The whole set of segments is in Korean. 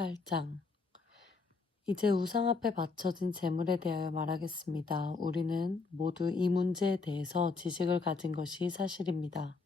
18장 이제 우상 앞에 바쳐진 재물에 대하여 말하겠습니다. 우리는 모두 이 문제에 대해서 지식을 가진 것이 사실입니다.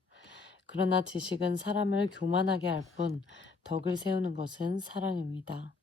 그러나 지식은 사람을 교만하게 할 뿐 덕을 세우는 것은 사랑입니다.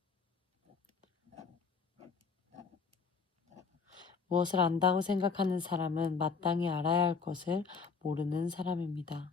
무엇을 안다고 생각하는 사람은 마땅히 알아야 할 것을 모르는 사람입니다.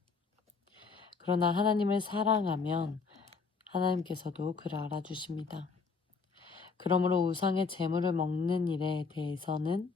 그러나 하나님을 사랑하면 하나님께서도 그를 알아주십니다. 그러므로 우상의 재물을 먹는 일에 대해서는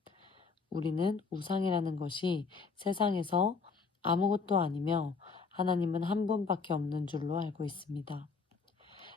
우리는 우상이라는 것이 세상에서 아무것도 아니며 하나님은 한 분밖에 없는 줄로 알고 있습니다.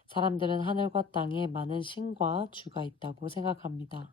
사람들은 하늘과 땅에 많은 신과 주가 있다고 생각합니다.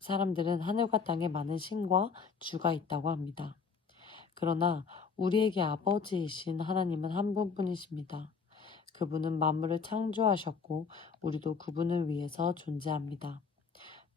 사람들은 하늘과 땅에 많은 신과 주가 있다고 합니다. 그러나 우리에게 아버지이신 하나님은 한 분뿐이십니다. 그분은 만물을 창조하셨고 우리도 그분을 위해서 존재합니다.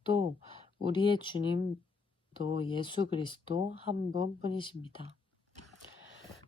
또 우리의 주님도 예수 그리스도 한 분뿐이십니다.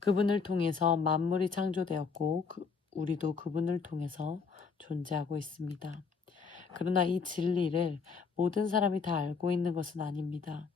그분을 통해서 만물이 창조되었고 그, 우리도 그분을 통해서 존재하고 있습니다. 그러나 이 진리를 모든 사람이 다 알고 있는 것은 아닙니다.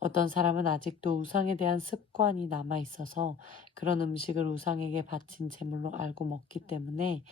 어떤 사람은 아직도 우상에 대한 습관이 남아 있어서 그런 음식을 우상에게 바친 제물로 알고 먹기 때문에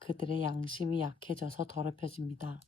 그들의 양심이 약해져서 더럽혀집니다.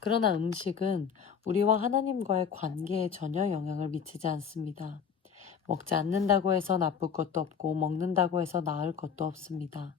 그러나 음식은 우리와 하나님과의 관계에 전혀 영향을 미치지 않습니다. 먹지 않는다고 해서 나쁠 것도 없고 먹는다고 해서 나을 것도 없습니다.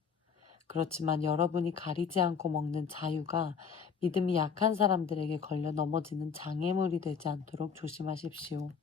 그렇지만 여러분이 가리지 않고 먹는 자유가 믿음이 약한 사람들에게 걸려 넘어지는 장애물이 되지 않도록 조심하십시오.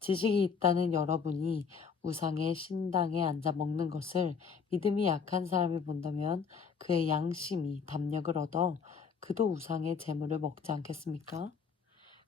지식이 있다는 여러분이 우상의 신당에 앉아 먹는 것을 믿음이 약한 사람이 본다면 그의 양심이 담력을 얻어 그도 우상의 재물을 먹지 않겠습니까?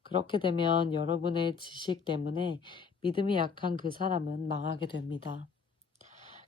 그렇게 되면 여러분의 지식 때문에 믿음이 약한 그 사람은 망하게 됩니다.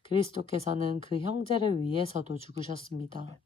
그리스도께서는 그 형제를 위해서도 죽으셨습니다.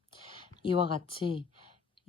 이와 같이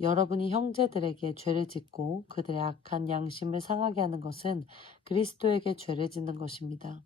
여러분이 형제들에게 죄를 짓고 그들의 악한 양심을 상하게 하는 것은 그리스도에게 죄를 짓는 것입니다.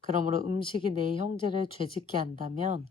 그러므로 음식이 내 형제를 죄짓게 한다면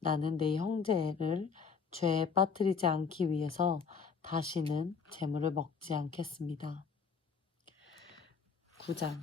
나는 내 형제를 죄에 빠뜨리지 않기 위해서 다시는 재물을 먹지 않겠습니다. 9장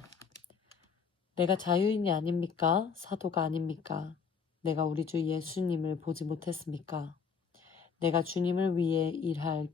내가 자유인이 아닙니까? 사도가 아닙니까? 내가 우리 주 예수님을 보지 못했습니까? 내가 주님을 위해 일할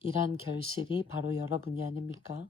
일한 결실이 바로 여러분이 아닙니까?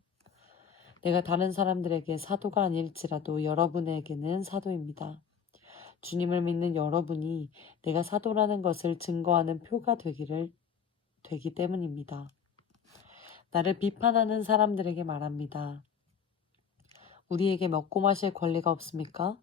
내가 다른 사람들에게 사도가 아닐지라도 여러분에게는 사도입니다. 주님을 믿는 여러분이 내가 사도라는 것을 증거하는 표가 되기를 되기 때문입니다. 나를 비판하는 사람들에게 말합니다. 우리에게 먹고 마실 권리가 없습니까?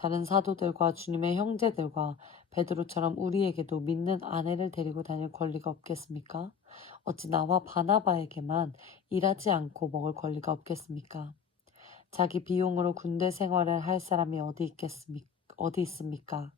다른 사도들과 주님의 형제들과 베드로처럼 우리에게도 믿는 아내를 데리고 다닐 권리가 없겠습니까? 어찌 나와 바나바에게만 일하지 않고 먹을 권리가 없겠습니까? 자기 비용으로 군대 생활을 할 사람이 어디 있겠습니까? 어디 있습니까?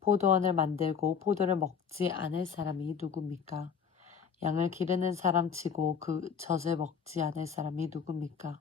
포도원을 만들고 포도를 먹지 않을 사람이 누굽니까? 양을 기르는 사람 치고 그 젖을 먹지 않을 사람이 누굽니까?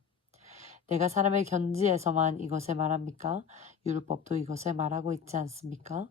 내가 사람의 견지에서만 이것을 말합니까? 율법도 이것을 말하고 있지 않습니까?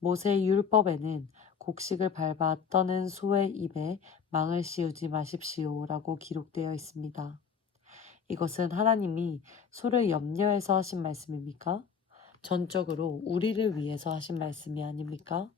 모세의 율법에는 곡식을 밟아 떠는 소의 입에 망을 씌우지 마십시오라고 기록되어 있습니다. 이것은 하나님이 소를 염려해서 하신 말씀입니까? 전적으로 우리를 위해서 하신 말씀이 아닙니까?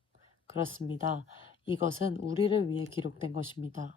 그렇습니다. 이것은 우리를 위해 기록된 것입니다.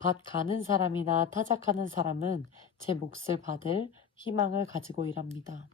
밭 가는 사람이나 타작하는 사람은 제 몫을 받을 희망을 가지고 일합니다.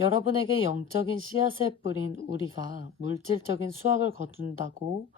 여러분에게 영적인 씨앗을 뿌린 우리가 물질적인 수확을 거둔다고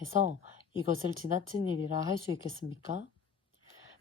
해서 이것을 지나친 일이라 할 수 있겠습니까?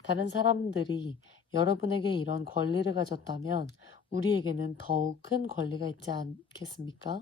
다른 사람들이 여러분에게 이런 권리를 가졌다면 우리에게는 더욱 큰 권리가 있지 않겠습니까?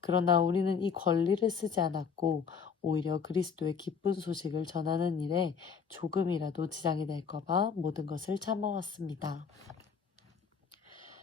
그러나 우리는 이 권리를 쓰지 않았고 오히려 그리스도의 기쁜 소식을 전하는 일에 조금이라도 지장이 될까봐 모든 것을 참아왔습니다.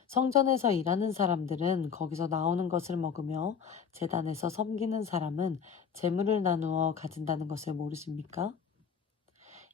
성전에서 일하는 사람들은 거기서 나오는 것을 먹으며 재단에서 섬기는 사람은 재물을 나누어 가진다는 것을 모르십니까?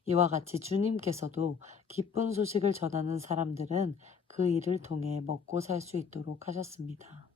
이와 같이 주님께서도 기쁜 소식을 전하는 사람들은 그 일을 통해 먹고 살 수 있도록 하셨습니다.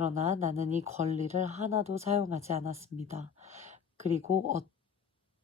그러나 나는 이 권리를 하나도 사용하지 않았습니다. 그리고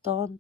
어떤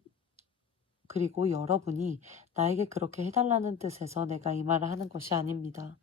그리고 여러분이 나에게 그렇게 해달라는 뜻에서 내가 이 말을 하는 것이 아닙니다.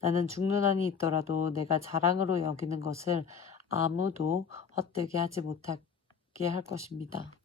나는 죽는 한이 있더라도 내가 자랑으로 여기는 것을 아무도 헛되게 하지 못하게 할 것입니다.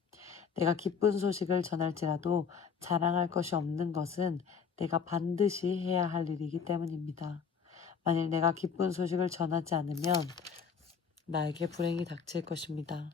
내가 기쁜 소식을 전할지라도 자랑할 것이 없는 것은 내가 반드시 해야 할 일이기 때문입니다. 만일 내가 기쁜 소식을 전하지 않으면 나에게 불행이 닥칠 것입니다.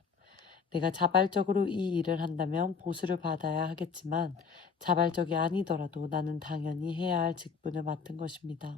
내가 자발적으로 이 일을 한다면 보수를 받아야 하겠지만 자발적이 아니더라도 나는 당연히 해야 할 직분을 맡은 것입니다.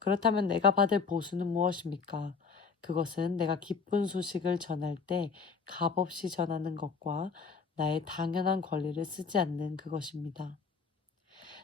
그렇다면 내가 받을 보수는 무엇입니까? 그것은 내가 기쁜 소식을 전할 때 값없이 전하는 것과 나의 당연한 권리를 쓰지 않는 그것입니다.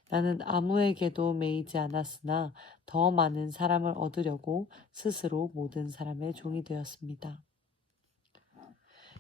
나는 아무에게도 매이지 않았으나 더 많은 사람을 얻으려고 스스로 모든 사람의 종이 되었습니다.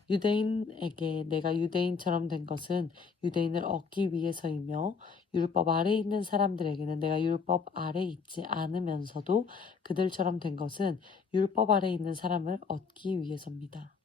유대인에게 내가 유대인처럼 된 것은 유대인을 얻기 위해서이며 율법 아래 있는 사람들에게는 내가 율법 아래 있지 않으면서도 그들처럼 된 것은 율법 아래 있는 사람을 얻기 위해서입니다.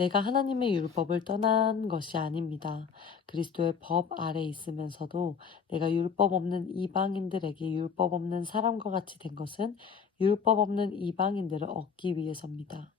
내가 하나님의 율법을 떠난 것이 아닙니다. 그리스도의 법 아래 있으면서도 내가 율법 없는 이방인들에게 율법 없는 사람과 같이 된 것은 율법 없는 이방인들을 얻기 위해서입니다.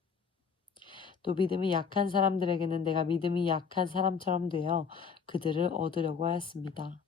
또 믿음이 약한 사람들에게는 내가 믿음이 약한 사람처럼 되어 그들을 얻으려고 하였습니다.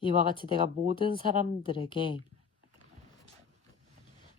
이와 같이 내가 모든 사람들에게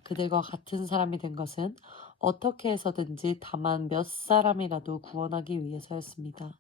그들과 같은 사람이 된 것은 어떻게 해서든지 다만 몇 사람이라도 구원하기 위해서였습니다.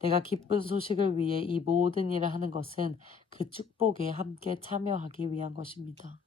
내가 기쁜 소식을 위해 이 모든 일을 하는 것은 그 축복에 함께 참여하기 위한 것입니다.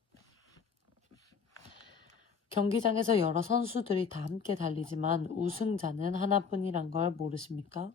경기장에서 여러 선수들이 다 함께 달리지만 우승자는 하나뿐이란 걸 모르십니까?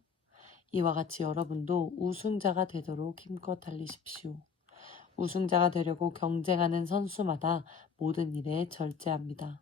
이와 같이 여러분도 우승자가 되도록 힘껏 달리십시오. 우승자가 되려고 경쟁하는 선수마다 모든 일에 절제합니다.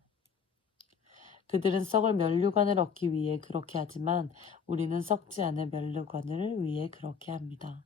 그들은 썩을 면류관을 얻기 위해 그렇게 하지만 우리는 썩지 않을 면류관을 위해 그렇게 합니다.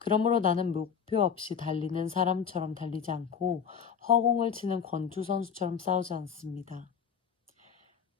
그러므로 나는 목표 없이 달리는 사람처럼 달리지 않고 허공을 치는 권투 선수처럼 싸우지 않습니다.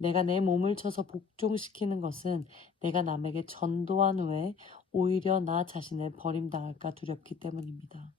내가 내 몸을 쳐서 복종시키는 것은 내가 남에게 전도한 후에 오히려 나 자신을 버림당할까 두렵기 때문입니다.